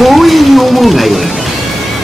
光栄に思うがよい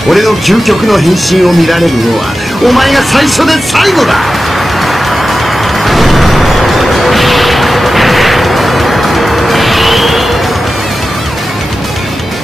俺の究極の変身を見られるのはお前が最初で最後だ。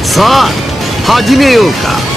さあ始めようか。